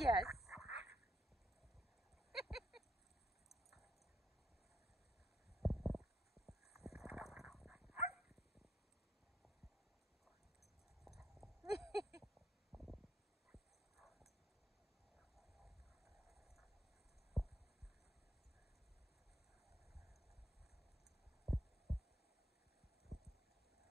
Yes.